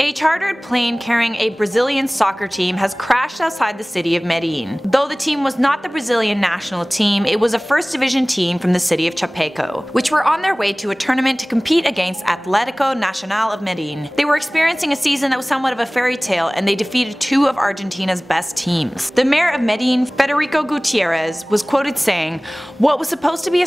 A chartered plane carrying a Brazilian soccer team has crashed outside the city of Medellin. Though the team was not the Brazilian national team, it was a first division team from the city of Chapeco, which were on their way to a tournament to compete against Atlético Nacional of Medellin. They were experiencing a season that was somewhat of a fairy tale and they defeated two of Argentina's best teams. The mayor of Medellin, Federico Gutierrez, was quoted saying, What was supposed to be a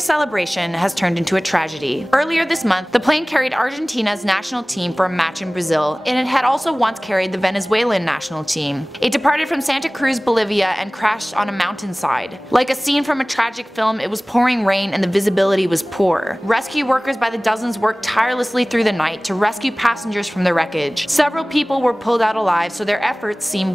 celebration has turned into a tragedy. Earlier this month, the plane carried Argentina's national team for a match in Brazil and it had also once carried the Venezuelan national team. It departed from Santa Cruz, Bolivia and crashed on a mountainside. Like a scene from a tragic film, it was pouring rain and the visibility was poor. Rescue workers by the dozens worked tirelessly through the night to rescue passengers from the wreckage. Several people were pulled out alive so their efforts seemed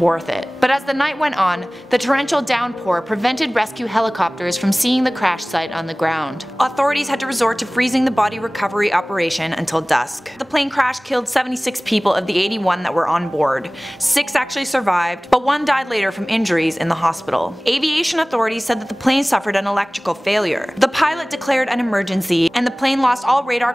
worth it. But as the night went on, the torrential downpour prevented rescue helicopters from seeing the crash site on the ground. Authorities had to resort to freezing the body recovery operation until dusk. The plane crash killed 76 people of the 81 that were on board. Six actually survived, but one died later from injuries in the hospital. Aviation authorities said that the plane suffered an electrical failure. The pilot declared an emergency, and the plane lost all radar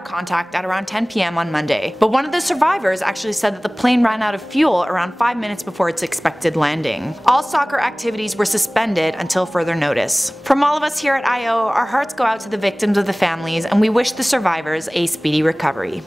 contact at around 10 pm on Monday. But one of the survivors actually said that the plane ran out of fuel around 5 minutes before its expected landing. All soccer activities were suspended until further notice. From all of us here at IO, our hearts go out to the victims of the families and we wish the survivors a speedy recovery.